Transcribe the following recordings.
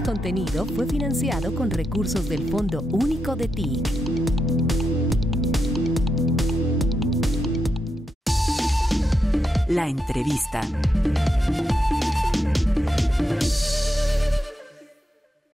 Este contenido fue financiado con recursos del Fondo Único de TIC. La entrevista.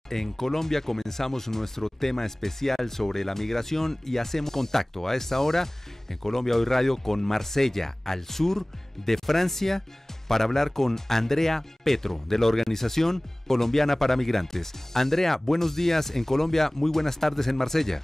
En Colombia comenzamos nuestro tema especial sobre la migración y hacemos contacto a esta hora en Colombia Hoy Radio con Marsella, al sur de Francia, para hablar con Andrea Petro de la Organización Colombiana para Migrantes. Andrea, buenos días en Colombia, muy buenas tardes en Marsella.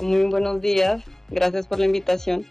Muy buenos días, gracias por la invitación.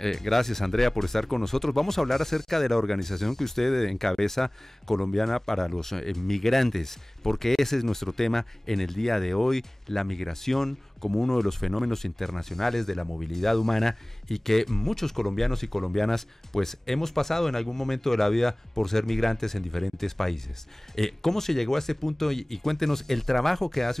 Eh, gracias Andrea por estar con nosotros. Vamos a hablar acerca de la organización que usted encabeza colombiana para los eh, migrantes, porque ese es nuestro tema en el día de hoy, la migración como uno de los fenómenos internacionales de la movilidad humana y que muchos colombianos y colombianas pues hemos pasado en algún momento de la vida por ser migrantes en diferentes países. Eh, ¿Cómo se llegó a este punto y cuéntenos el trabajo que hace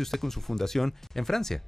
usted con su fundación en Francia?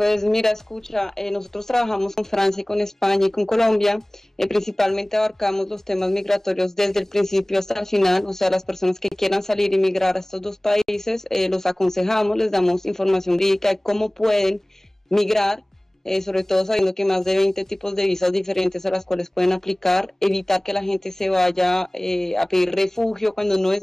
Pues mira, escucha, eh, nosotros trabajamos con Francia y con España y con Colombia. Eh, principalmente abarcamos los temas migratorios desde el principio hasta el final. O sea, las personas que quieran salir y migrar a estos dos países, eh, los aconsejamos, les damos información jurídica de cómo pueden migrar eh, sobre todo sabiendo que más de 20 tipos de visas diferentes a las cuales pueden aplicar, evitar que la gente se vaya eh, a pedir refugio cuando no es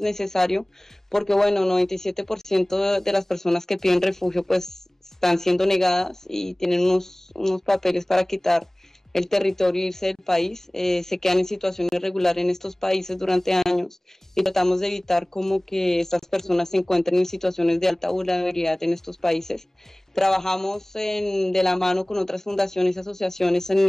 necesario, porque bueno, 97% de las personas que piden refugio pues están siendo negadas y tienen unos, unos papeles para quitar el territorio irse del país, eh, se quedan en situación irregular en estos países durante años y tratamos de evitar como que estas personas se encuentren en situaciones de alta vulnerabilidad en estos países. Trabajamos de la mano con otras fundaciones y asociaciones en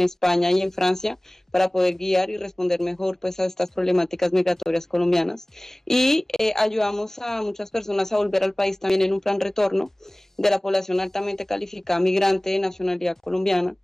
España y en Francia para poder guiar y responder mejor pues, a estas problemáticas migratorias colombianas. Y eh, ayudamos a muchas personas a volver al país también en un plan retorno de la población altamente calificada migrante de nacionalidad colombiana.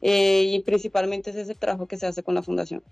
Eh, y principalmente ese es el trabajo que se hace con la fundación.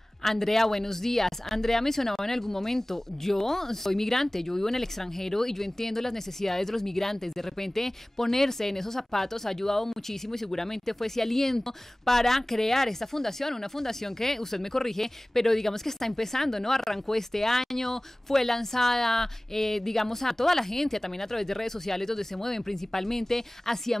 Andrea, buenos días. Andrea mencionaba en algún momento, yo soy migrante, yo vivo en el extranjero y yo entiendo las necesidades de los migrantes. De repente ponerse en esos zapatos ha ayudado muchísimo y seguramente fue ese aliento para crear esta fundación, una fundación que usted me corrige, pero digamos que está empezando, ¿no? Arrancó este año, fue lanzada, eh, digamos, a toda la gente, también a través de redes sociales donde se mueven principalmente hacia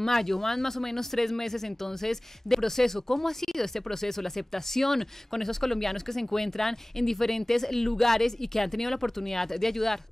mayo, van más o menos tres meses entonces de proceso. ¿Cómo ha sido este proceso, la aceptación con esos colombianos que se encuentran en diferentes lugares y que han tenido la oportunidad de ayudar?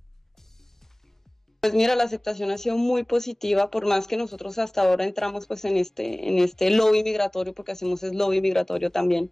Pues mira, la aceptación ha sido muy positiva, por más que nosotros hasta ahora entramos pues en este, en este lobby migratorio, porque hacemos es lobby migratorio también.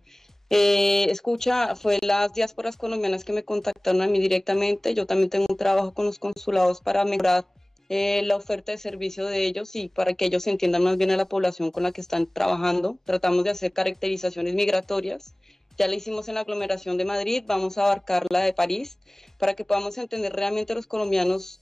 Eh, escucha, fue las diásporas colombianas que me contactaron a mí directamente. Yo también tengo un trabajo con los consulados para mejorar eh, la oferta de servicio de ellos y para que ellos entiendan más bien a la población con la que están trabajando. Tratamos de hacer caracterizaciones migratorias ya la hicimos en la aglomeración de Madrid, vamos a abarcar la de París para que podamos entender realmente los colombianos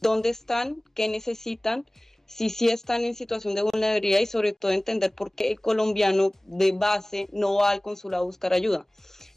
dónde están, qué necesitan, si sí están en situación de vulnerabilidad y sobre todo entender por qué el colombiano de base no va al consulado a buscar ayuda.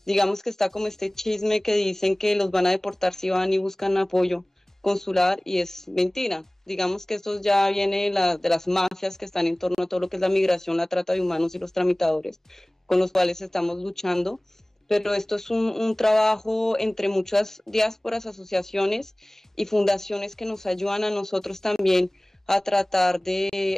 Digamos que está como este chisme que dicen que los van a deportar si van y buscan apoyo consular y es mentira. Digamos que esto ya viene de, las mafias que están en torno a todo lo que es la migración, la trata de humanos y los tramitadores con los cuales estamos luchando. Pero esto es un, un trabajo entre muchas diásporas, asociaciones y fundaciones que nos ayudan a nosotros también a tratar de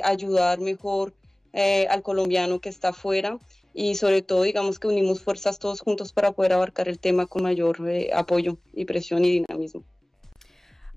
ayudar mejor eh, al colombiano que está afuera y sobre todo digamos que unimos fuerzas todos juntos para poder abarcar el tema con mayor eh, apoyo y presión y dinamismo.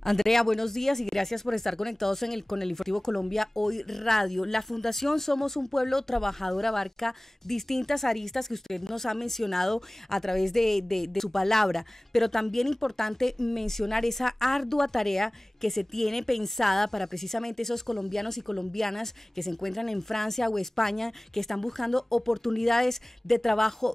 Andrea, buenos días y gracias por estar conectados en el, con el Informativo Colombia Hoy Radio. La Fundación Somos un Pueblo Trabajador abarca distintas aristas que usted nos ha mencionado a través de, de, de, su palabra, pero también importante mencionar esa ardua tarea que se tiene pensada para precisamente esos colombianos y colombianas que se encuentran en Francia o España, que están buscando oportunidades de trabajo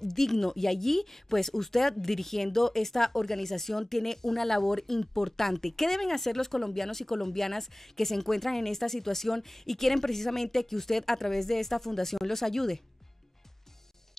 digno. Y allí, pues usted dirigiendo esta organización tiene una labor importante. ¿Qué deben hacer los colombianos y colombianas que se encuentran en esta situación y quieren precisamente que usted a través de esta fundación los ayude?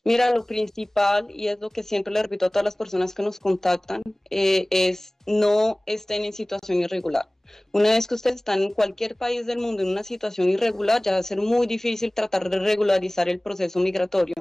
Mira, lo principal, y es lo que siempre le repito a todas las personas que nos contactan, eh, es no estén en situación irregular. Una vez que ustedes están en cualquier país del mundo en una situación irregular, ya va a ser muy difícil tratar de regularizar el proceso migratorio.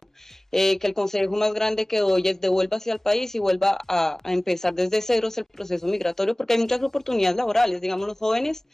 Eh, que el consejo más grande que doy es devuelva hacia el país y vuelva a, a empezar desde ceros el proceso migratorio, porque hay muchas oportunidades laborales. Digamos, los jóvenes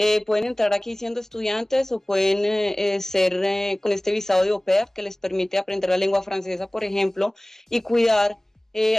eh, pueden entrar aquí siendo estudiantes o pueden eh, eh, ser con este visado de au que les permite aprender la lengua francesa, por ejemplo, y cuidar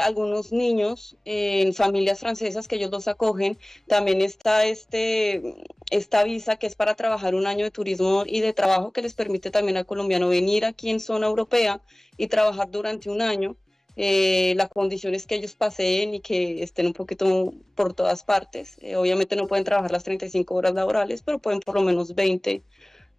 algunos niños en familias francesas que ellos los acogen. También está este, esta visa que es para trabajar un año de turismo y de trabajo que les permite también al colombiano venir aquí en zona europea y trabajar durante un año eh, las condiciones que ellos paseen y que estén un poquito por todas partes. Eh, obviamente no pueden trabajar las 35 horas laborales, pero pueden por lo menos 20,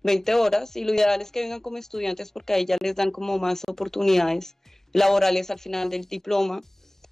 20 horas y lo ideal es que vengan como estudiantes porque ahí ya les dan como más oportunidades laborales al final del diploma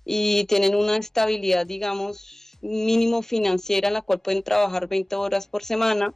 y tienen una estabilidad, digamos, mínimo financiera en la cual pueden trabajar 20 horas por semana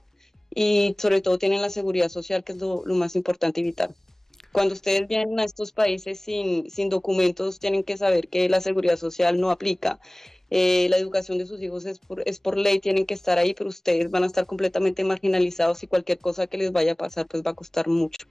y sobre todo tienen la seguridad social, que es lo, más importante y vital. Cuando ustedes vienen a estos países sin, sin documentos, tienen que saber que la seguridad social no aplica. Eh, la educación de sus hijos es por, es por ley, tienen que estar ahí, pero ustedes van a estar completamente marginalizados y cualquier cosa que les vaya a pasar, pues va a costar mucho.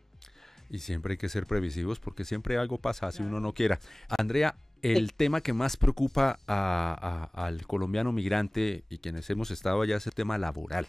Y siempre hay que ser previsivos porque siempre algo pasa si uno no quiera. Andrea, el tema que más preocupa al colombiano migrante y quienes hemos estado allá es el tema laboral,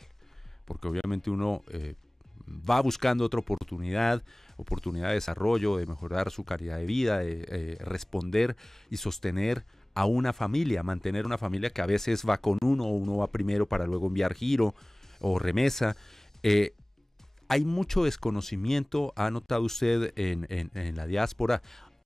porque obviamente uno eh, va buscando otra oportunidad, oportunidad de desarrollo, de mejorar su calidad de vida, de eh, responder y sostener a una familia, mantener una familia que a veces va con uno, uno va primero para luego enviar giro o remesa. Eh, hay mucho desconocimiento, ha notado usted en, la diáspora,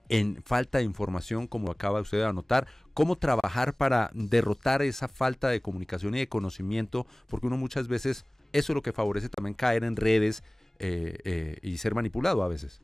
en falta de información, como acaba usted de anotar, cómo trabajar para derrotar esa falta de comunicación y de conocimiento, porque uno muchas veces, eso es lo que favorece también caer en redes eh, eh, y ser manipulado a veces.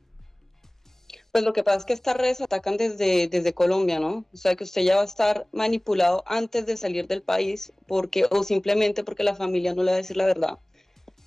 Pues lo que pasa es que estas redes atacan desde, desde Colombia, ¿no? O sea, que usted ya va a estar manipulado antes de salir del país porque o simplemente porque la familia no le va a decir la verdad.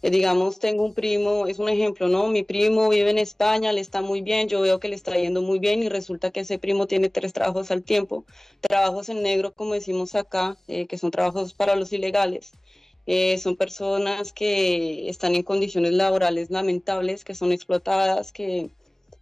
Eh, digamos, tengo un primo, es un ejemplo, ¿no? Mi primo vive en España, le está muy bien, yo veo que le está yendo muy bien y resulta que ese primo tiene tres trabajos al tiempo, trabajos en negro, como decimos acá, que son trabajos para los ilegales. Eh, son personas que están en condiciones laborales lamentables, que son explotadas, que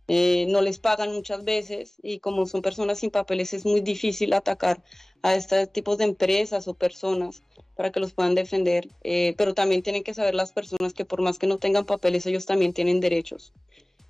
eh, no les pagan muchas veces y como son personas sin papeles es muy difícil atacar a este tipo de empresas o personas para que los puedan defender. Eh, pero también tienen que saber las personas que por más que no tengan papeles, ellos también tienen derechos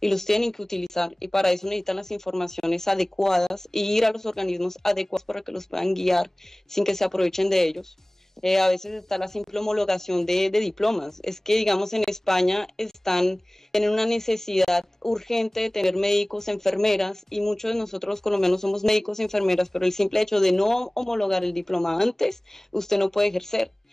y los tienen que utilizar. Y para eso necesitan las informaciones adecuadas y ir a los organismos adecuados para que los puedan guiar sin que se aprovechen de ellos. Eh, a veces está la simple homologación de, diplomas. Es que, digamos, en España están, tienen una necesidad urgente de tener médicos, enfermeras, y muchos de nosotros los colombianos somos médicos enfermeras, pero el simple hecho de no homologar el diploma antes, usted no puede ejercer.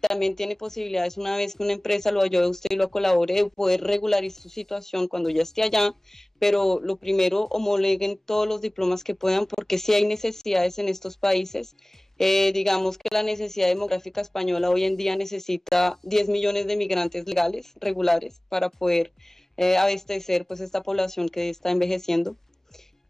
También tiene posibilidades, una vez que una empresa lo ayude a usted y lo colabore, de poder regularizar su situación cuando ya esté allá, pero lo primero, homologuen todos los diplomas que puedan, porque sí hay necesidades en estos países eh, digamos que la necesidad demográfica española hoy en día necesita 10 millones de migrantes legales, regulares, para poder eh, abastecer pues esta población que está envejeciendo.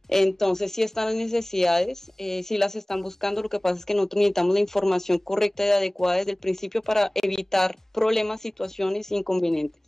Entonces, si están las necesidades, eh, si las están buscando, lo que pasa es que nosotros necesitamos la información correcta y adecuada desde el principio para evitar problemas, situaciones inconvenientes.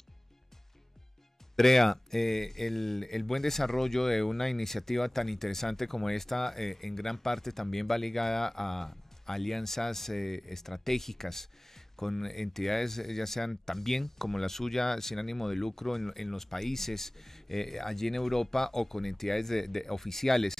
Andrea, eh, el, el, buen desarrollo de una iniciativa tan interesante como esta en gran parte también va ligada a alianzas eh, estratégicas con entidades, eh, ya sean también como la suya, sin ánimo de lucro en, los países eh, allí en Europa o con entidades de, oficiales.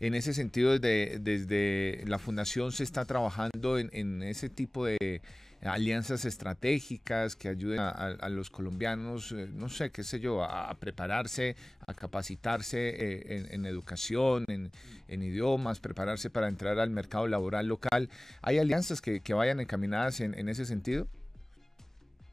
En ese sentido, desde, desde la Fundación se está trabajando en ese tipo de alianzas estratégicas que ayuden a, los colombianos, eh, no sé, qué sé yo, a, prepararse, a capacitarse eh, en, educación, en, idiomas, prepararse para entrar al mercado laboral local. ¿Hay alianzas que, vayan encaminadas en, ese sentido?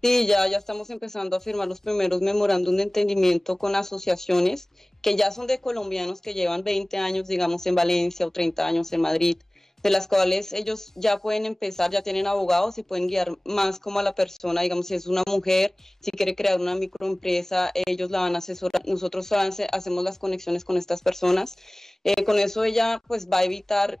Sí, ya, ya estamos empezando a firmar los primeros memorándum de entendimiento con asociaciones que ya son de colombianos que llevan 20 años, digamos, en Valencia o 30 años en Madrid de las cuales ellos ya pueden empezar, ya tienen abogados y pueden guiar más como a la persona, digamos, si es una mujer, si quiere crear una microempresa, ellos la van a asesorar, nosotros hacemos las conexiones con estas personas. Eh, con eso ella pues va a evitar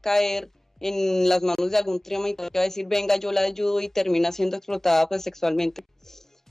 caer en las manos de algún triamitador que va a decir, venga, yo la ayudo y termina siendo explotada pues sexualmente.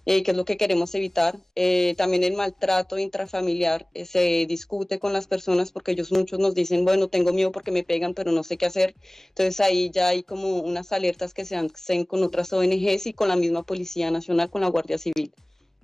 Eh, que es lo que queremos evitar. Eh, también el maltrato intrafamiliar eh, se discute con las personas porque ellos muchos nos dicen, bueno, tengo miedo porque me pegan, pero no sé qué hacer. Entonces ahí ya hay como unas alertas que se hacen con otras ONGs y con la misma Policía Nacional, con la Guardia Civil.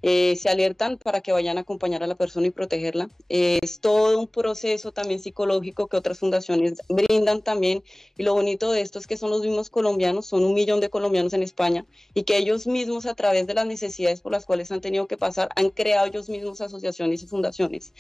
Eh, se alertan para que vayan a acompañar a la persona y protegerla. es todo un proceso también psicológico que otras fundaciones brindan también. Y lo bonito de esto es que son los mismos colombianos, son un millón de colombianos en España y que ellos mismos a través de las necesidades por las cuales han tenido que pasar, han creado ellos mismos asociaciones y fundaciones.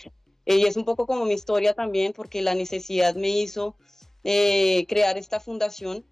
Eh, y es un poco como mi historia también, porque la necesidad me hizo eh, crear esta fundación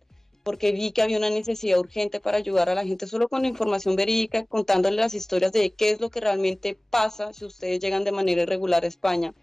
porque vi que había una necesidad urgente para ayudar a la gente solo con información verídica, contándole las historias de qué es lo que realmente pasa si ustedes llegan de manera irregular a España.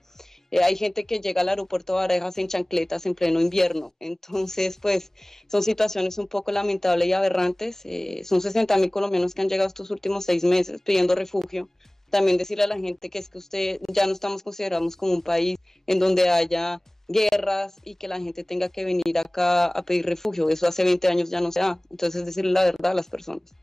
Eh, hay gente que llega al aeropuerto de Arejas en chancletas en pleno invierno. Entonces, pues son situaciones un poco lamentables y aberrantes. Eh, son 60 mil colombianos que han llegado estos últimos seis meses pidiendo refugio. También decirle a la gente que es que usted ya no estamos considerados como un país en donde haya guerras y que la gente tenga que venir acá a pedir refugio. Eso hace 20 años ya no se da. Entonces, decirle la verdad a las personas.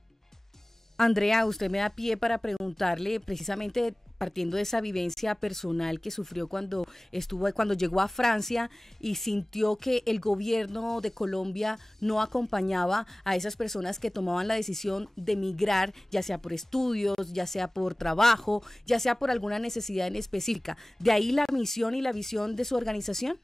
Andrea, usted me da pie para preguntarle precisamente partiendo de esa vivencia personal que sufrió cuando estuvo cuando llegó a Francia y sintió que el gobierno de Colombia no acompañaba a esas personas que tomaban la decisión de migrar, ya sea por estudios, ya sea por trabajo, ya sea por alguna necesidad en específica. De ahí la misión y la visión de su organización.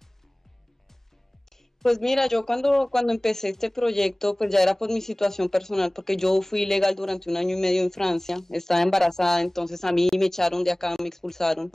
Pues mira, yo cuando, cuando empecé este proyecto, pues ya era por mi situación personal, porque yo fui ilegal durante un año y medio en Francia, estaba embarazada, entonces a mí me echaron de acá, me expulsaron.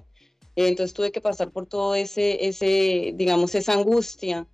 Entonces tuve que pasar por todo ese, ese digamos, esa angustia.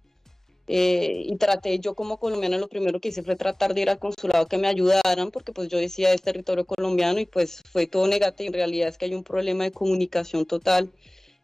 Eh, y traté, yo como colombiana, lo primero que hice fue tratar de ir al consulado que me ayudaran, porque pues yo decía es territorio colombiano y pues fue todo negativo. En realidad es que hay un problema de comunicación total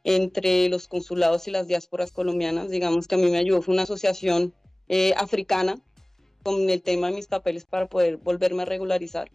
entre los consulados y las diásporas colombianas. Digamos que a mí me ayudó, fue una asociación eh, africana con el tema de mis papeles para poder volverme a regularizar.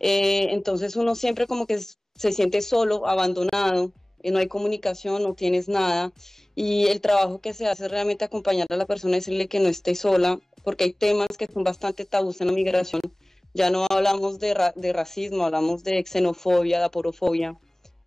Eh, entonces uno siempre como que se siente solo, abandonado, eh, no hay comunicación, no tienes nada. Y el trabajo que se hace es realmente acompañar a la persona, decirle que no esté sola, porque hay temas que son bastante tabús en la migración. Ya no hablamos de, de racismo, hablamos de xenofobia, de aporofobia,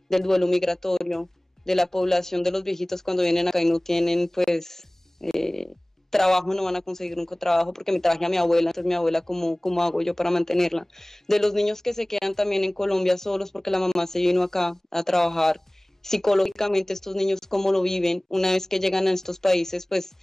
del duelo migratorio, de la población de los viejitos cuando vienen acá y no tienen pues eh, trabajo, no van a conseguir nunca trabajo porque me traje a mi abuela, entonces mi abuela, ¿cómo, ¿cómo hago yo para mantenerla? De los niños que se quedan también en Colombia solos porque la mamá se vino acá a trabajar, psicológicamente estos niños, ¿cómo lo viven? Una vez que llegan a estos países, pues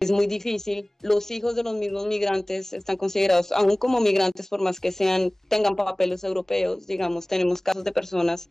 es muy difícil. Los hijos de los mismos migrantes están considerados aún como migrantes por más que sean, tengan papeles europeos, digamos, tenemos casos de personas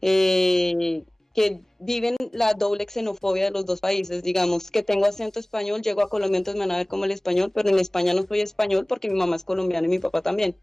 eh, que viven la doble xenofobia de los dos países. Digamos que tengo acento español, llego a Colombia, entonces me van a ver como el español, pero en España no soy español porque mi mamá es colombiana y mi papá también.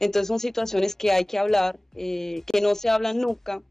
Entonces son situaciones que hay que hablar, eh, que no se hablan nunca,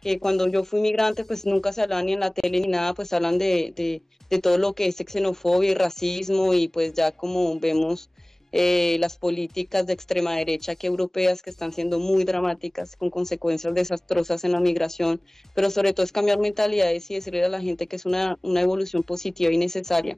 que cuando yo fui migrante pues nunca se hablan ni en la tele ni nada, pues hablan de, de, de todo lo que es xenofobia y racismo y pues ya como vemos eh, las políticas de extrema derecha que europeas que están siendo muy dramáticas con consecuencias desastrosas en la migración, pero sobre todo es cambiar mentalidades y decirle a la gente que es una, una evolución positiva y necesaria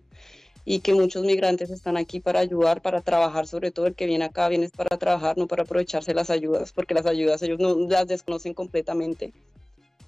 y que muchos migrantes están aquí para ayudar, para trabajar, sobre todo el que viene acá viene para trabajar, no para aprovecharse las ayudas, porque las ayudas ellos no las desconocen completamente.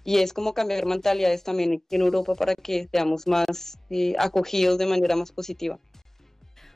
Y es como cambiar mentalidades también en Europa para que seamos más eh, acogidos de manera más positiva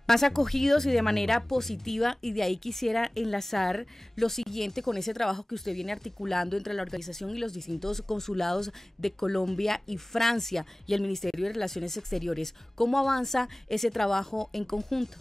más acogidos y de manera positiva y de ahí quisiera enlazar lo siguiente con ese trabajo que usted viene articulando entre la organización y los distintos consulados de Colombia y Francia y el Ministerio de Relaciones Exteriores. ¿Cómo avanza ese trabajo en conjunto?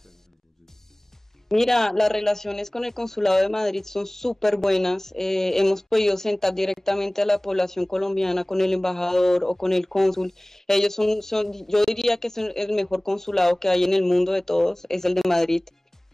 Mira, las relaciones con el Consulado de Madrid son súper buenas. Eh, hemos podido sentar directamente a la población colombiana con el embajador o con el cónsul. Ellos son, son yo diría que es el mejor consulado que hay en el mundo de todos, es el de Madrid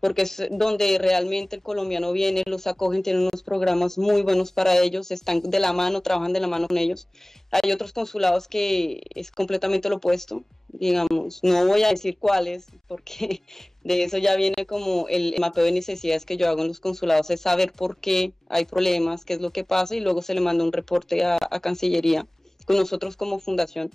porque es donde realmente el colombiano viene, los acogen, tienen unos programas muy buenos para ellos, están de la mano, trabajan de la mano con ellos. Hay otros consulados que es completamente lo opuesto, digamos, no voy a decir cuáles, porque de eso ya viene como el mapeo de necesidades que yo hago en los consulados, es saber por qué hay problemas, qué es lo que pasa y luego se le manda un reporte a, a Cancillería con nosotros como fundación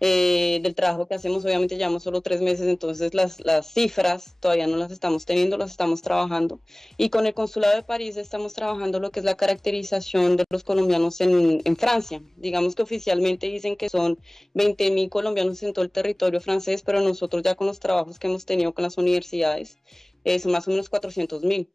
eh, del trabajo que hacemos. Obviamente llevamos solo tres meses, entonces las, las cifras todavía no las estamos teniendo, las estamos trabajando. Y con el Consulado de París estamos trabajando lo que es la caracterización de los colombianos en, en Francia. Digamos que oficialmente dicen que son 20.000 colombianos en todo el territorio francés, pero nosotros ya con los trabajos que hemos tenido con las universidades, es más o menos 400.000.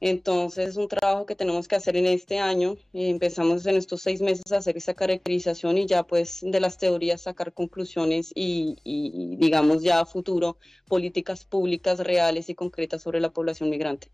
Entonces es un trabajo que tenemos que hacer en este año. empezamos en estos seis meses a hacer esa caracterización y ya pues de las teorías sacar conclusiones y, digamos ya a futuro políticas públicas reales y concretas sobre la población migrante.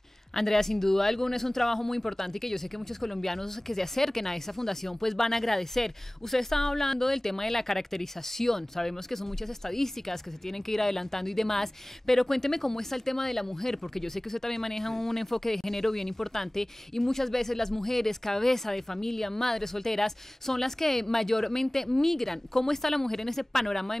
Andrea, sin duda alguna es un trabajo muy importante y que yo sé que muchos colombianos que se acerquen a esa fundación pues van a agradecer. Usted estaba hablando del tema de la caracterización, sabemos que son muchas estadísticas que se tienen que ir adelantando y demás, pero cuénteme cómo está el tema de la mujer, porque yo sé que usted también maneja un enfoque de género bien importante y muchas veces las mujeres, cabeza de familia, madres solteras, son las que mayormente migran. ¿Cómo está la mujer en ese panorama de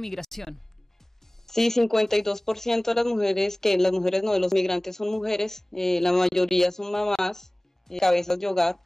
migración? Sí, 52% de las mujeres, que las mujeres no, de los migrantes son mujeres, eh, la mayoría son mamás, eh, cabezas de hogar,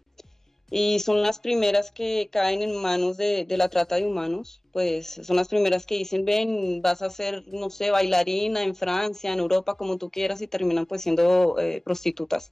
y son las primeras que caen en manos de, la trata de humanos, pues son las primeras que dicen, ven, vas a ser, no sé, bailarina en Francia, en Europa, como tú quieras, y terminan pues siendo eh, prostitutas.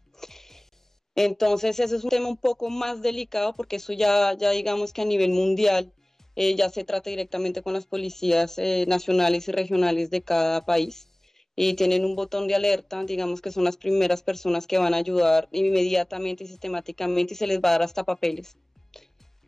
Entonces, ese es un tema un poco más delicado porque eso ya, ya digamos que a nivel mundial eh, ya se trata directamente con las policías eh, nacionales y regionales de cada país y tienen un botón de alerta, digamos que son las primeras personas que van a ayudar inmediatamente y sistemáticamente y se les va a dar hasta papeles.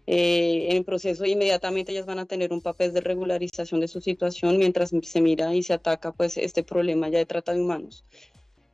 Eh, en el proceso inmediatamente ellas van a tener un papel de regularización de su situación mientras se mira y se ataca pues este problema ya de trata de humanos.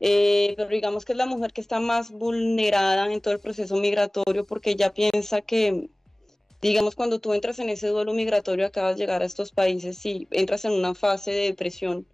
pero digamos que es la mujer que está más vulnerada en todo el proceso migratorio porque ella piensa que digamos, cuando tú entras en ese duelo migratorio, acabas de llegar a estos países y entras en una fase de depresión,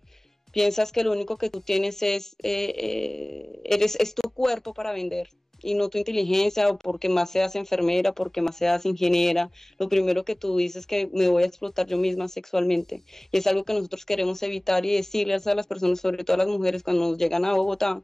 piensas que lo único que tú tienes es, eh, eh, eres, es tu cuerpo para vender y no tu inteligencia o porque más seas enfermera, porque más seas ingeniera. Lo primero que tú dices es que me voy a explotar yo misma sexualmente. Y es algo que nosotros queremos evitar y decirles a las personas, sobre todo a las mujeres cuando llegan a Bogotá,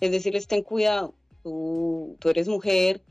es decirles, ten cuidado, tú, tú eres mujer,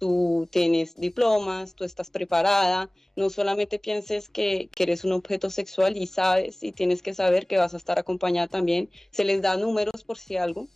tú tienes diplomas, tú estás preparada, no solamente pienses que, eres un objeto sexual y sabes y tienes que saber que vas a estar acompañada también. Se les da números por si algo,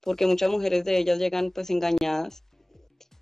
porque muchas mujeres de ellas llegan pues engañadas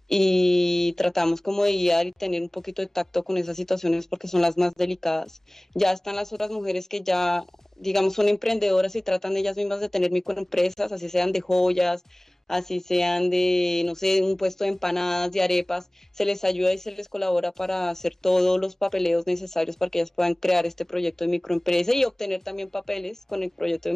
y tratamos como de guiar y tener un poquito de tacto con esas situaciones porque son las más delicadas. Ya están las otras mujeres que ya, digamos, son emprendedoras y tratan ellas mismas de tener microempresas, así sean de joyas, así sean de, no sé, un puesto de empanadas, de arepas, se les ayuda y se les colabora para hacer todos los papeleos necesarios para que ellas puedan crear este proyecto de microempresa y obtener también papeles con el proyecto de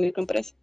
microempresa.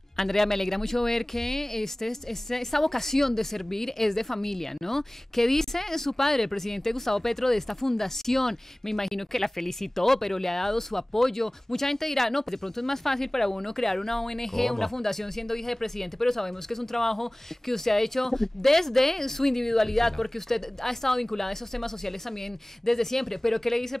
Andrea, me alegra mucho ver que este, este, esta vocación de servir es de familia, ¿no? ¿Qué dice su padre, el presidente Gustavo Petro, de esta fundación? Me imagino que la felicitó, pero le ha dado su apoyo. Mucha gente dirá, no, pues de pronto es más fácil para uno crear una ONG, una fundación siendo hija de presidente, pero sabemos que es un trabajo que usted ha hecho desde su individualidad, porque usted ha estado vinculada a esos temas sociales también desde siempre. Pero ¿qué le dice el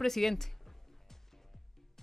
presidente?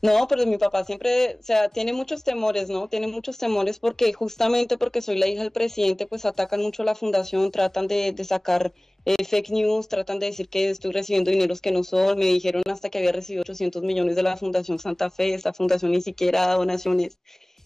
No, pero mi papá siempre, o sea, tiene muchos temores, ¿no? Tiene muchos temores porque justamente porque soy la hija del presidente, pues atacan mucho la fundación, tratan de, sacar eh, fake news, tratan de decir que estoy recibiendo dineros que no son. Me dijeron hasta que había recibido 800 millones de la Fundación Santa Fe, esta fundación ni siquiera da donaciones.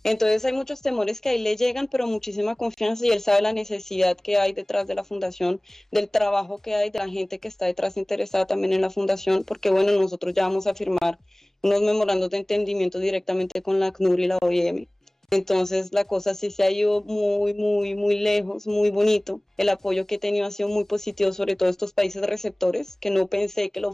Entonces hay muchos temores que ahí le llegan, pero muchísima confianza y él sabe la necesidad que hay detrás de la fundación, del trabajo que hay, de la gente que está detrás interesada también en la fundación, porque bueno, nosotros ya vamos a firmar unos memorandos de entendimiento directamente con la ACNUR y la OIM. Entonces la cosa sí se ha ido muy, muy, muy lejos, muy bonito. El apoyo que he tenido ha sido muy positivo, sobre todo estos países receptores, que no pensé que lo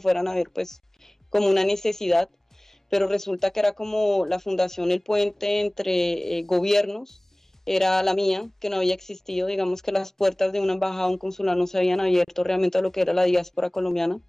fueran a ver pues como una necesidad, pero resulta que era como la fundación, el puente entre eh, gobiernos, era la mía, que no había existido, digamos que las puertas de una embajada, un consulado no se habían abierto realmente a lo que era la diáspora colombiana.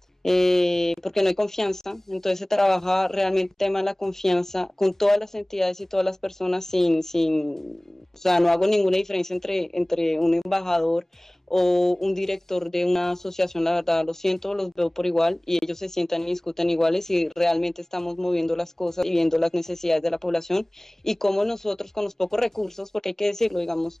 Eh, porque no hay confianza, entonces se trabaja realmente el tema de la confianza con todas las entidades y todas las personas sin, sin o sea, no hago ninguna diferencia entre, entre un embajador o un director de una asociación, la verdad, lo siento, los veo por igual y ellos se sientan y discuten iguales y realmente estamos moviendo las cosas y viendo las necesidades de la población y cómo nosotros con los pocos recursos, porque hay que decirlo, digamos,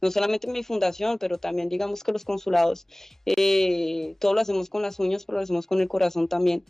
no solamente mi fundación, pero también digamos que los consulados, eh, todo lo hacemos con las uñas, pero lo hacemos con el corazón también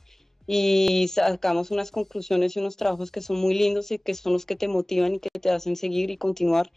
y sacamos unas conclusiones y unos trabajos que son muy lindos y que son los que te motivan y que te hacen seguir y continuar.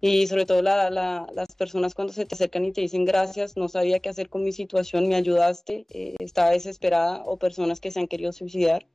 Y sobre todo las personas cuando se te acercan y te dicen gracias, no sabía qué hacer con mi situación, me ayudaste, eh, estaba desesperada, o personas que se han querido suicidar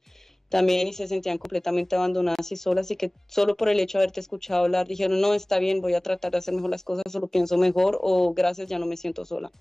también y se sentían completamente abandonadas y solas y que solo por el hecho de haberte escuchado hablar dijeron, no, está bien, voy a tratar de hacer mejor las cosas, solo pienso mejor o gracias, ya no me siento sola.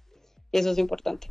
Eso es importante.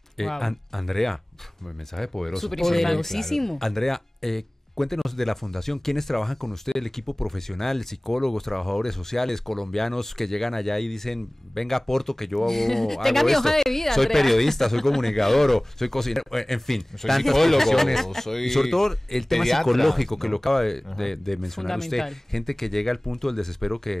Eh, Andrea, mensaje poderoso. Poderosísimo. Andrea, eh, Cuéntenos de la fundación, quiénes trabajan con usted, el equipo profesional, psicólogos, trabajadores sociales, colombianos que llegan allá y dicen, venga aporto que yo hago, Tenga mi hoja de vida, Soy periodista, soy comunicador o soy cocinero, eh, en fin, soy psicólogo, soy y sobre todo el tema psicológico que lo acaba de, mencionar usted, gente que llega al punto del desespero que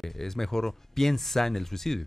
es mejor piensa en el suicidio.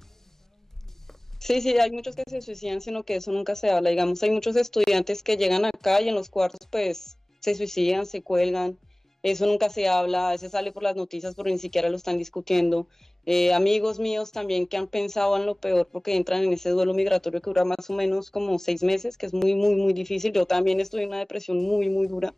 Sí, sí, hay muchos que se suicidan, sino que eso nunca se habla. Digamos, hay muchos estudiantes que llegan acá y en los cuartos, pues, se suicidan, se cuelgan. Eso nunca se habla, a veces sale por las noticias, pero ni siquiera lo están discutiendo. Eh, amigos míos también que han pensado en lo peor porque entran en ese duelo migratorio que dura más o menos como seis meses, que es muy, muy, muy difícil. Yo también estoy en una depresión muy, muy dura.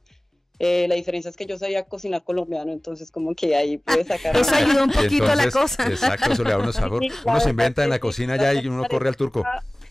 Eh, la diferencia es que yo sabía cocinar colombiano, entonces como que ahí puede sacar... Eso ayuda un poquito a la cosa. Exacto, eso le da uno sabor. Uno se inventa en la cocina ya y uno corre al turco.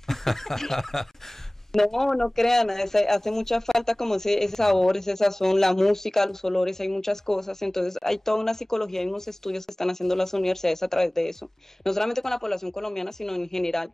No, no crean, hace, hace mucha falta como ese, ese, sabor, ese sazón, la música, los olores, hay muchas cosas, entonces hay toda una psicología y unos estudios que están haciendo las universidades a través de eso, no solamente con la población colombiana, sino en general.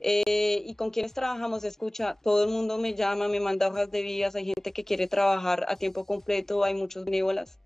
Eh, y con quienes trabajamos, escucha, todo el mundo me llama, me manda hojas de vías, hay gente que quiere trabajar a tiempo completo, hay muchos benévolas.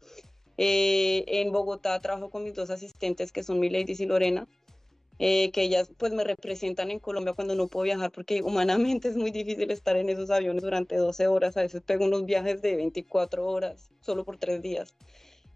Eh, en Bogotá trabajo con mis dos asistentes que son Milady y Lorena. Eh, que ellas pues me representan en Colombia cuando no puedo viajar porque humanamente es muy difícil estar en esos aviones durante 12 horas, a veces pego unos viajes de 24 horas solo por tres días.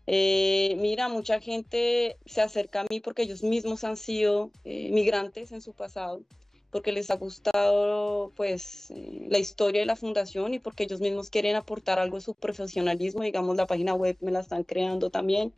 Eh, mira, mucha gente se acerca a mí porque ellos mismos han sido eh, migrantes en su pasado, porque les ha gustado pues la historia de la fundación y porque ellos mismos quieren aportar algo a su profesionalismo, digamos la página web me la están creando también.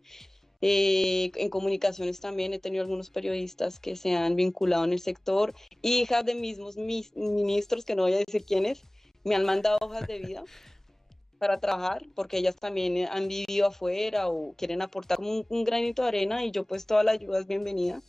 Eh, en comunicaciones también he tenido algunos periodistas que se han vinculado en el sector, hijas de mismos mis ministros, que no voy a decir quiénes, me han mandado hojas de vida para trabajar, porque ellas también han vivido afuera o quieren aportar un, un granito de arena y yo pues toda la ayuda es bienvenida.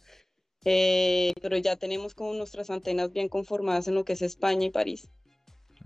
Eh, pero ya tenemos como nuestras antenas bien conformadas en lo que es España y París.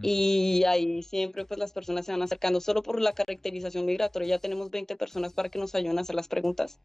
Y ahí siempre pues las personas se van acercando. Solo por la caracterización migratoria ya tenemos 20 personas para que nos ayuden a hacer las preguntas.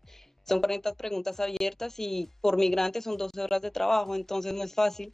Son 40 preguntas abiertas y por migrantes son 12 horas de trabajo, entonces no es fácil.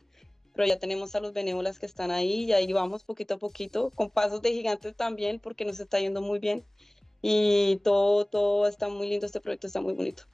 Pero ya tenemos a los benévolas que están ahí y ahí vamos poquito a poquito, con pasos de gigantes también, porque nos está yendo muy bien. Y todo, todo está muy lindo, este proyecto está muy bonito.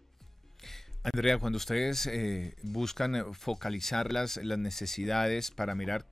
Andrea, cuando ustedes eh, buscan focalizar las, las necesidades para mirar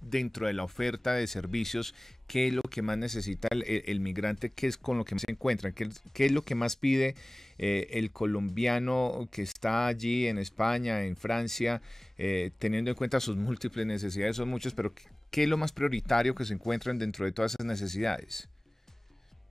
dentro de la oferta de servicios, qué es lo que más necesita el, migrante, qué es con lo que más se encuentra, qué, es lo que más pide eh, el colombiano que está allí en España, en Francia, eh, teniendo en cuenta sus múltiples necesidades, son muchas, pero ¿qué es lo más prioritario que se encuentran dentro de todas esas necesidades?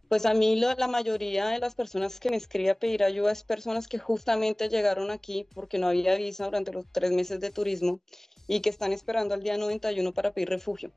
Pues a mí la mayoría de las personas que me escriben a pedir ayuda es personas que justamente llegaron aquí porque no había visa durante los tres meses de turismo y que están esperando al día 91 para pedir refugio.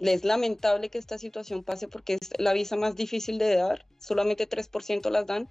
Es lamentable que esta situación pase porque es la visa más difícil de dar, solamente 3% las dan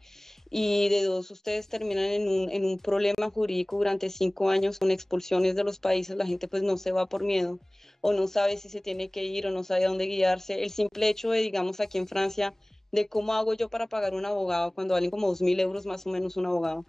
y de dos ustedes terminan en un, en un problema jurídico durante cinco años con expulsiones de los países, la gente pues no se va por miedo o no sabe si se tiene que ir o no sabe a dónde guiarse. El simple hecho de, digamos, aquí en Francia, de cómo hago yo para pagar un abogado cuando valen como 2.000 euros más o menos un abogado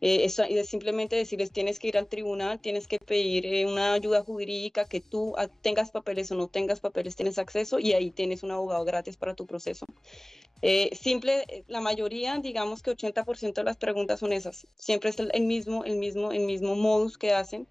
eh, eso, y es simplemente decirles tienes que ir al tribunal, tienes que pedir eh, una ayuda jurídica, que tú ah, tengas papeles o no tengas papeles, tienes acceso y ahí tienes un abogado gratis para tu proceso. Eh, simple, la mayoría, digamos que 80% de las preguntas son esas. Siempre es el, mismo, el mismo, el mismo modus que hacen.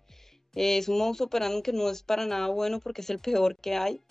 es un modus operandi que no es para nada bueno porque es el peor que hay.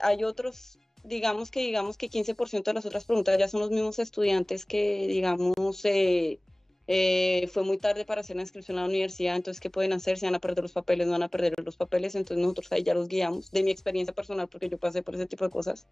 hay otros digamos que digamos que 15% de las otras preguntas ya son los mismos estudiantes que digamos eh, eh, fue muy tarde para hacer la inscripción a la universidad, entonces, ¿qué pueden hacer? Si van a perder los papeles, no van a perder los papeles, entonces nosotros ahí ya los guiamos, de mi experiencia personal, porque yo pasé por ese tipo de cosas,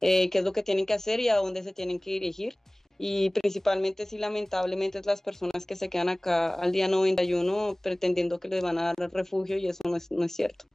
eh, qué es lo que tienen que hacer y a dónde se tienen que dirigir. Y principalmente, sí, lamentablemente, es las personas que se quedan acá al día 91 pretendiendo que les van a dar refugio y eso no es, no es cierto.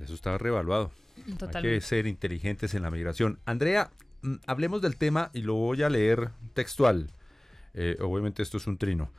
Eso está revaluado. Hay que ser inteligentes en la migración. Andrea, mm, hablemos del tema y lo voy a leer textual. Eh, obviamente esto es un trino.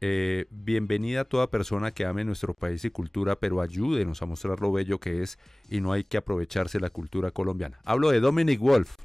Eh, bienvenida a toda persona que ame nuestro país y cultura, pero ayúdenos a mostrar lo bello que es y no hay que aprovecharse la cultura colombiana. Hablo de Dominic Wolf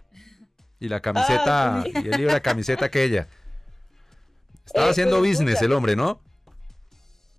y la camiseta, ah, y el libro la camiseta aquella. Estaba haciendo business el hombre, ¿no?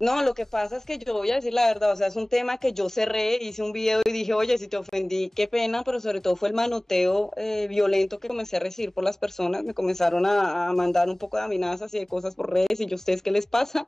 No, lo que pasa es que yo voy a decir la verdad, o sea, es un tema que yo cerré, hice un video y dije, oye, si te ofendí, qué pena, pero sobre todo fue el manoteo eh, violento que comencé a recibir por las personas, me comenzaron a, mandar un poco de amenazas y de cosas por redes y yo, ¿ustedes qué les pasa?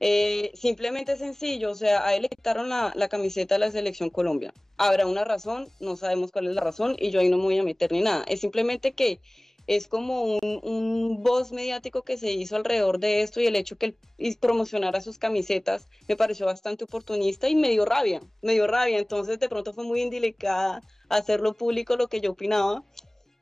Eh, simplemente sencillo, o sea, a él le quitaron la, la, camiseta de la selección Colombia. Habrá una razón, no sabemos cuál es la razón y yo ahí no me voy a meter ni nada. Es simplemente que es como un, un voz mediático que se hizo alrededor de esto y el hecho que él promocionara sus camisetas me pareció bastante oportunista y me dio rabia, me dio rabia. Entonces de pronto fue muy indelicada hacerlo público lo que yo opinaba.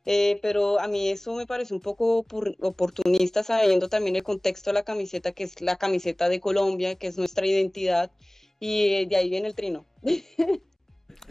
Eh, pero a mí eso me parece un poco oportunista sabiendo también el contexto de la camiseta, que es la camiseta de Colombia, que es nuestra identidad, y de ahí viene el trino.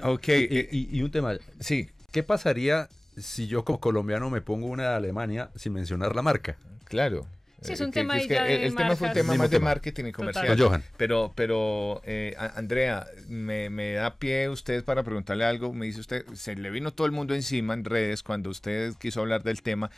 Ok, y, y un tema, sí, ¿qué pasaría si yo como colombiano me pongo una de Alemania sin mencionar la marca. Claro. Sí, es un tema el, tema fue un tema más de marketing y comercial. Pero, pero eh, Andrea, me, me, da pie usted para preguntarle algo. Me dice usted, se le vino todo el mundo encima en redes cuando usted quiso hablar del tema.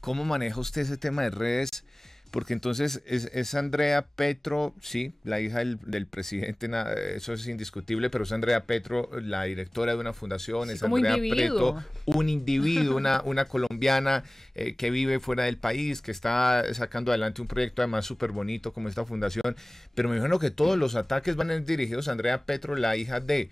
¿Cómo maneja usted ese tema de redes? Porque entonces es, Andrea Petro, sí, la hija del, presidente, eso es indiscutible, pero es Andrea Petro, la directora de una fundación, es Andrea Petro, un individuo, una, una colombiana eh, que vive fuera del país, que está sacando adelante un proyecto además súper bonito como esta fundación, pero me imagino que todos los ataques van dirigidos a Andrea Petro, la hija de...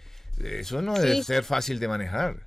Eso no debe ser fácil de manejar.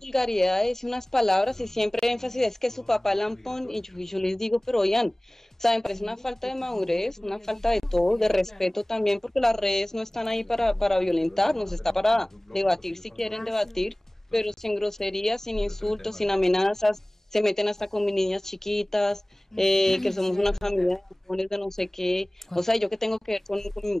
Vulgaridades y unas palabras y siempre énfasis es que su papá lampón y yo, y yo les digo, pero oigan, o me parece una falta de madurez, una falta de todo, de respeto también, porque las redes no están ahí para, para violentarnos, está para debatir si quieren debatir, pero sin groserías, sin insultos, sin amenazas, se meten hasta con mis niñas chiquitas, eh, que somos una familia de no sé qué. O sea, yo qué tengo que ver con,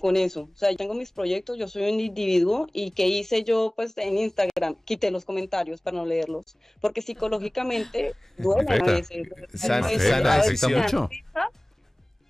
con, eso. O sea, yo tengo mis proyectos, yo soy un individuo y ¿qué hice yo pues en Instagram? Quité los comentarios para no leerlos, porque psicológicamente duele a veces.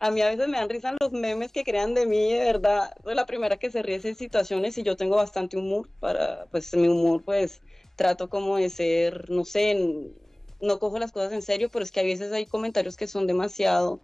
a mí a veces me dan risa los memes que crean de mí, de verdad. Soy la primera que se ríe en situaciones y yo tengo bastante humor para, pues mi humor pues trato como de ser, no sé, no cojo las cosas en serio, pero es que a veces hay comentarios que son demasiado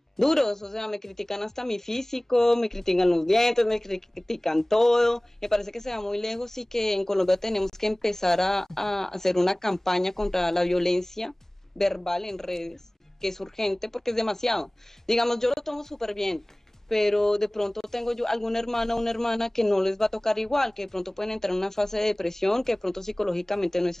duros, o sea, me critican hasta mi físico, me critican los dientes, me critican todo, me parece que se va muy lejos y que en Colombia tenemos que empezar a, hacer una campaña contra la violencia verbal en redes, que es urgente porque es demasiado. Digamos, yo lo tomo súper bien, pero de pronto tengo yo alguna hermana o una hermana que no les va a tocar igual, que de pronto pueden entrar en una fase de depresión, que de pronto psicológicamente no es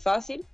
fácil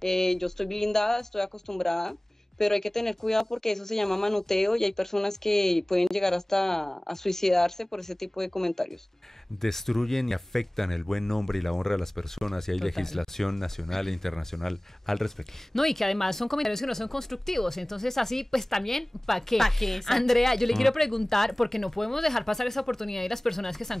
eh, yo estoy blindada, estoy acostumbrada, pero hay que tener cuidado porque eso se llama manoteo y hay personas que pueden llegar hasta a suicidarse por ese tipo de comentarios destruyen y afectan el buen nombre y la honra de las personas y hay legislación nacional e internacional al respecto. No, y que además son comentarios que no son constructivos, entonces así pues también, ¿para qué? Andrea, yo le quiero preguntar, porque no podemos dejar pasar esa oportunidad y las personas que están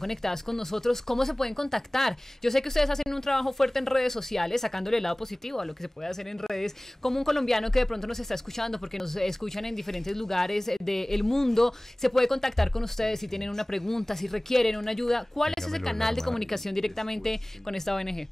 conectadas con nosotros, ¿cómo se pueden contactar? Yo sé que ustedes hacen un trabajo fuerte en redes sociales, sacándole el lado positivo a lo que se puede hacer en redes, como un colombiano que de pronto nos está escuchando, porque nos escuchan en diferentes lugares del mundo, se puede contactar con ustedes si tienen una pregunta, si requieren una ayuda. ¿Cuál es ese canal de comunicación directamente con esta ONG?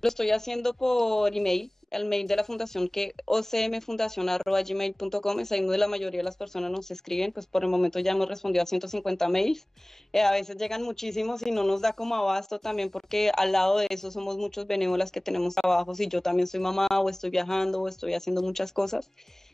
Lo estoy haciendo por email, el mail de la fundación que ocmfundacion.gmail.com es ahí donde la mayoría de las personas nos escriben, pues por el momento ya hemos respondido a 150 mails, eh, a veces llegan muchísimos y no nos da como abasto también porque al lado de eso somos muchos benévolas que tenemos trabajos y yo también soy mamá o estoy viajando o estoy haciendo muchas cosas,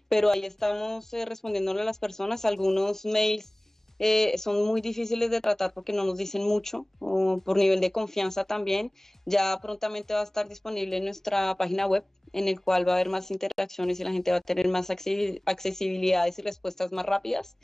pero ahí estamos eh, respondiéndole a las personas, algunos mails eh, son muy difíciles de tratar porque no nos dicen mucho, o por nivel de confianza también. Ya prontamente va a estar disponible en nuestra página web, en el cual va a haber más interacciones y la gente va a tener más accesibilidades y respuestas más rápidas.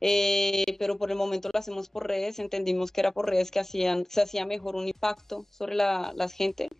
Eh, pero por el momento lo hacemos por redes, entendimos que era por redes que hacían, se hacía mejor un impacto sobre la, gente.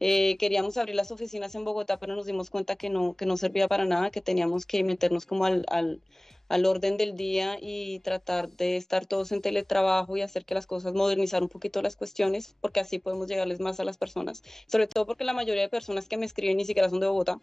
Eh, queríamos abrir las oficinas en Bogotá, pero nos dimos cuenta que no, que no servía para nada, que teníamos que meternos como al, al orden del día y tratar de estar todos en teletrabajo y hacer que las cosas, modernizar un poquito las cuestiones, porque así podemos llegarles más a las personas. Sobre todo porque la mayoría de personas que me escriben ni siquiera son de Bogotá.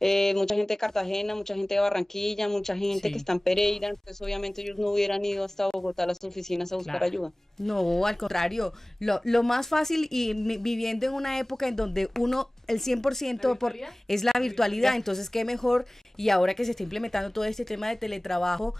Eh, mucha gente de Cartagena, mucha gente de Barranquilla, mucha gente que está en Pereira, entonces obviamente ellos no hubieran ido hasta Bogotá a las oficinas a buscar ayuda. No, al contrario, lo, lo más fácil y viviendo en una época en donde uno, el 100% por, es la virtualidad, entonces qué mejor, y ahora que se está implementando todo este tema de teletrabajo,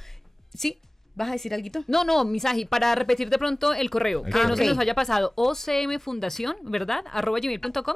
sí, ¿Vas a decir algo? No, no, Misaji, para repetir de pronto el correo, que no se nos haya pasado, OCM Fundación, ¿verdad? arroba gmail.com.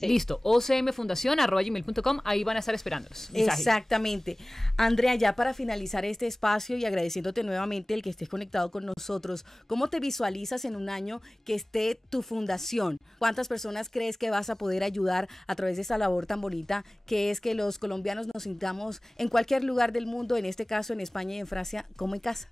Listo, ocmfundación.com, ahí van a estar esperándolos. Exactamente. Andrea, ya para finalizar este espacio y agradeciéndote nuevamente el que estés conectado con nosotros, ¿cómo te visualizas en un año que esté tu fundación? ¿Cuántas personas crees que vas a poder ayudar a través de esta labor tan bonita que es que los colombianos nos sintamos en cualquier lugar del mundo, en este caso en España y en Francia, como en casa?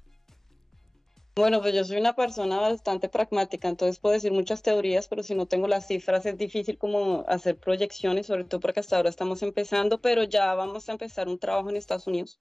Bueno, pues yo soy una persona bastante pragmática, entonces puedo decir muchas teorías, pero si no tengo las cifras es difícil como hacer proyecciones, sobre todo porque hasta ahora estamos empezando, pero ya vamos a empezar un trabajo en Estados Unidos,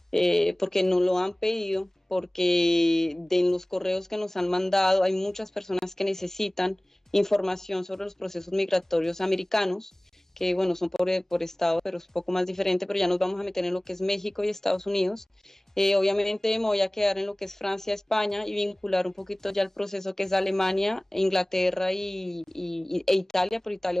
eh, porque no lo han pedido, porque de los correos que nos han mandado hay muchas personas que necesitan información sobre los procesos migratorios americanos que bueno, son por, por estado, pero es un poco más diferente, pero ya nos vamos a meter en lo que es México y Estados Unidos. Eh, obviamente me voy a quedar en lo que es Francia, España y vincular un poquito ya el proceso que es Alemania, Inglaterra y, e Italia, por Italia,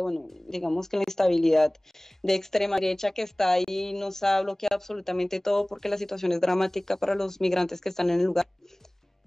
bueno, digamos que la estabilidad de extrema derecha que está ahí nos ha bloqueado absolutamente todo porque la situación es dramática para los migrantes que están en el lugar.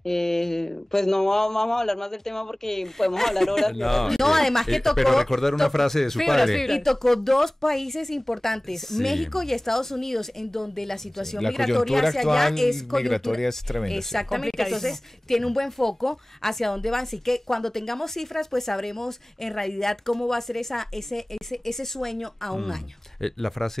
Eh, pues no vamos a hablar más del tema porque podemos hablar horas. no, además que tocó. Pero recordar una frase de su padre. Y tocó dos países importantes, México y Estados Unidos, en donde la situación migratoria hacia allá es migratoria es tremenda. Exactamente. Entonces tiene un buen foco hacia dónde van. Así que cuando tengamos cifras, pues sabremos en realidad cómo va a ser esa, ese, ese, ese sueño a un mm. año. Eh, la frase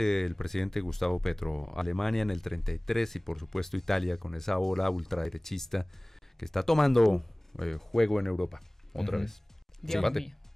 del presidente Gustavo Petro, Alemania en el 33 y por supuesto Italia con esa ola ultraderechista que está tomando eh, juego en Europa otra vez.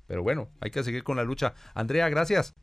Pero bueno, hay que seguir con la lucha. Andrea, gracias.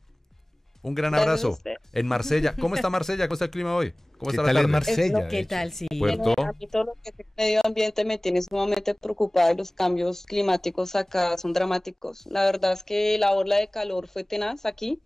Un gran abrazo. En Marsella. ¿Cómo está Marsella? ¿Cómo está el clima hoy? ¿Cómo está la tarde? Marsella? ¿Qué tal? Sí. a mí todo lo que es el medio ambiente me tiene sumamente preocupada y los cambios climáticos acá son dramáticos. La verdad es que la ola de calor fue tenaz aquí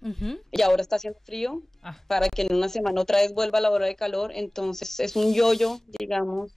y ahora está haciendo frío ah. para que en una semana otra vez vuelva la ola de calor. Entonces es un yoyo, digamos,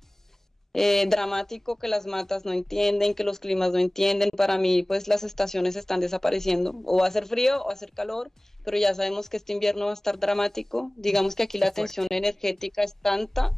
eh, dramático que las matas no entienden, que los climas no entienden. Para mí, pues las estaciones están desapareciendo. O va a ser frío o va a ser calor, pero ya sabemos que este invierno va a estar dramático. Digamos que aquí la tensión energética es tanta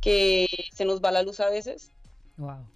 que se nos va la luz a veces. Wow.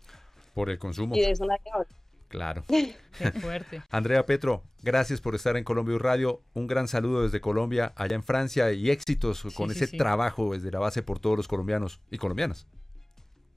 Por el consumo. Y de eso nadie habla. Claro. Qué fuerte. Andrea Petro, gracias por estar en Colombia Radio. Un gran saludo desde Colombia, allá en Francia, y éxitos con ese trabajo desde la base por todos los colombianos y colombianas.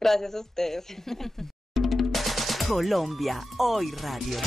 Gracias a ustedes. Colombia, hoy radio.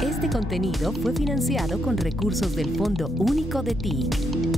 Este contenido fue financiado con recursos del Fondo Único de TIC.